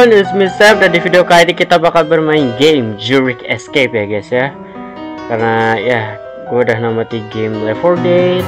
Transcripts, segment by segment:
everyone, it's me dan di video kali ini kita bakal bermain game Zurich Escape ya guys ya. Karena ya, gue udah namati game 4 Dead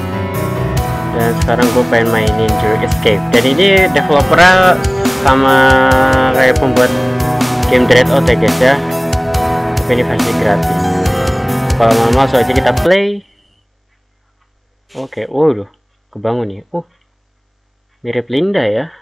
Dan sekarang gue pengen mainin Zurich Escape. Dan ini developernya sama kayak pembuat game Dreadout ya guys ya. Tapi ini versi gratis. Kalau mau langsung aja kita play. Oke, waduh, kebangun nih. Uh, mirip Linda ya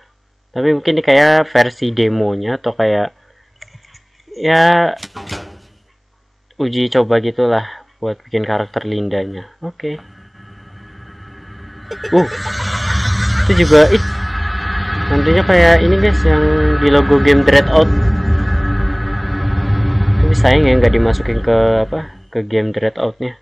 tapi mungkin ini kayak versi demonya atau kayak ya uji coba gitulah buat bikin karakter Lindanya. Oke. Okay. uh itu juga ih nantinya kayak ini guys yang di logo game Dreadout tapi sayang ya nggak dimasukin ke apa ke game Dreadoutnya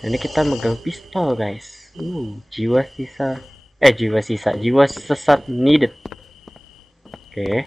dan ini kita megang pistol guys. Uh jiwa sisa eh jiwa sisa. Jiwa sesat needed. Oke.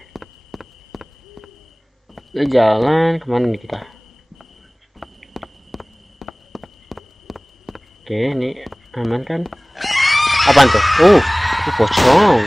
Okay. jalan. Ke mana nih kita? Oke okay, ini aman kan? Apaan tuh? Uh, uh pocong.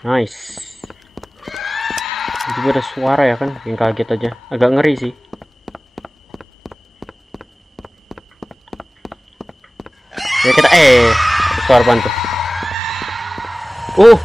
Nice. Itu ada suara ya kan? Yang kaget aja. Agak ngeri sih ya kita eh suara bantu uh.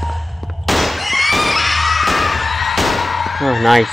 Oh nice.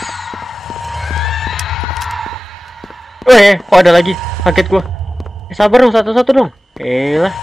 Oh eh kok ada lagi? Kaget gua. Eh, sabar dong satu-satu dong. Eh lah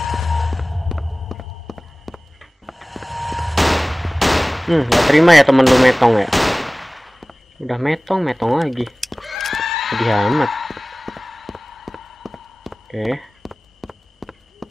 hmm gak terima ya temen lu metong ya. Udah metong metong lagi. Jadi amat. Oke. okay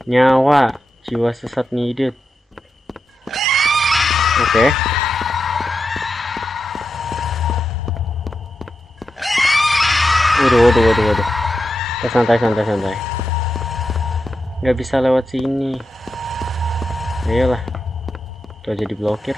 nyawa jiwa sesat needed oke. Okay. waduh waduh waduh waduh. Kita santai santai santai. Nggak bisa lewat sini. Ayolah. Itu aja diblokir.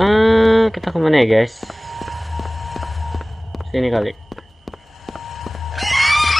Ah kita ke mana ya guys? Sini kali.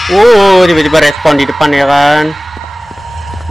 Wow, tiba-tiba respon di depan ya kan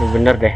ini bener deh.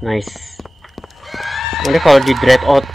Nice. Ini kalau di dreadout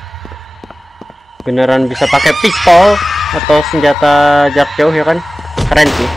beneran bisa pakai pistol atau senjata jarak jauh ya kan? Keren sih.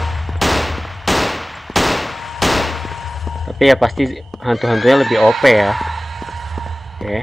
Tapi ya pasti hantu-hantunya lebih OP ya. Oke.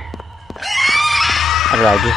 Ada lagi.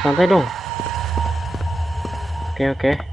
Santai dong. Oke oke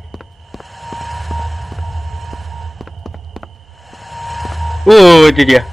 Uh, itu dia.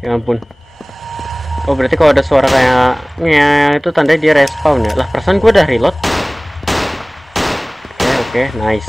Ya ampun. Oh, berarti kalau ada suara kayak ya itu tanda dia respawn ya. Lah, perasaan gue udah reload. Oke, okay, oke, okay, nice.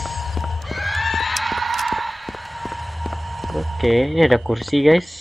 Oke, okay, ini ada kursi, guys.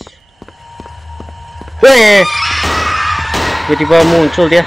Weh. Tiba-tiba muncul dia.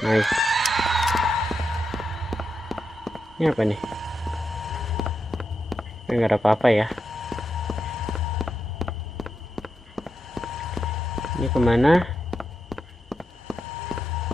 Nice. Ini apa nih? Ini nggak ada apa-apa ya. Ini ke mana?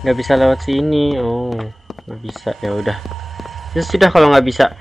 Nggak bisa lewat sini. Oh nggak bisa. Ya udah. Ya sudah kalau nggak bisa.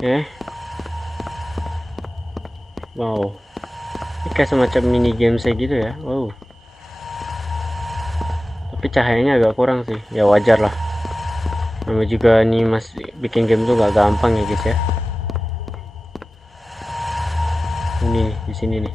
Oke okay. wow. Ini kayak semacam mini game saya gitu ya? Wow. Tapi cahayanya agak kurang sih. Ya wajar lah. Namanya juga nih mas bikin game tuh gak gampang ya guys ya ini di sini nih.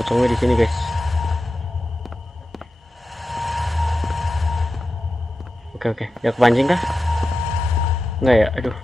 Pocongnya di sini guys. Oke oke. Ya kepancing kah? Enggak ya? Aduh.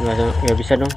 Nggak nggak bisa dong.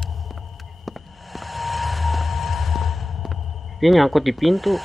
Dia nyangkut di pintu.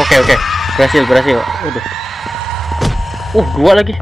Oke oke. Berhasil berhasil. Udah uh dua lagi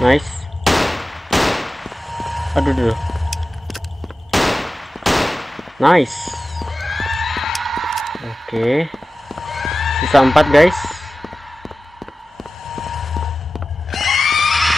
nice. Aduh dulu nice. Oke. Okay. sisa empat guys.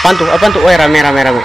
Apaan tuh? Tuh? Oh rame rame rame.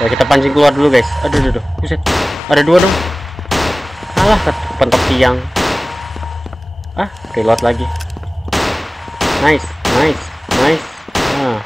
Ya kita pancing keluar dulu guys. Aduh aduh, aduh. buset. Ada dua dong. Salah pentok tiang. Ah reload lagi. Nice nice nice nah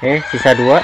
Oke, sisa dua.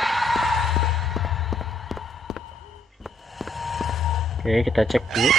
Oke, kita cek dulu.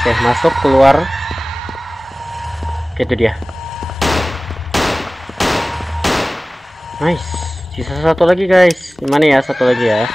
Oke, masuk keluar. Oke, itu dia. Nice. Sisa satu lagi, guys. Gimana ya satu lagi ya?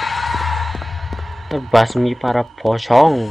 Terbasmi para pocong.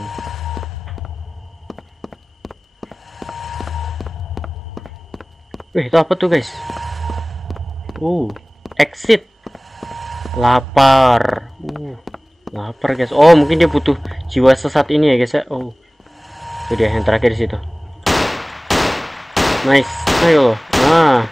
Wih, itu apa tuh, guys? Uh, exit. Lapar. Uh lapar guys. Oh mungkin dia butuh jiwa sesat ini ya guys ya. Oh. Itu dia yang terakhir di situ. Nice. Ayo nah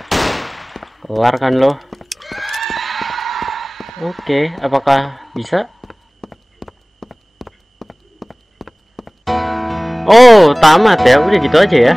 kelar kan lo? Oke apakah bisa? Oh tamat ya. Udah gitu aja ya.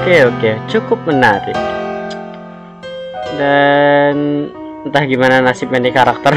Oke oke. Cukup menarik dan entah gimana nasibnya nih karakter.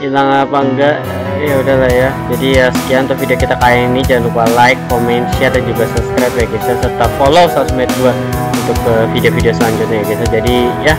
Hilang apa enggak ya udahlah ya. Jadi ya sekian untuk video kita kali ini. Jangan lupa like comment share dan juga subscribe ya guys serta follow sosmed gua untuk ke video-video selanjutnya ya guys jadi ya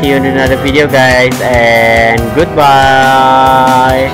see you in another video guys and goodbye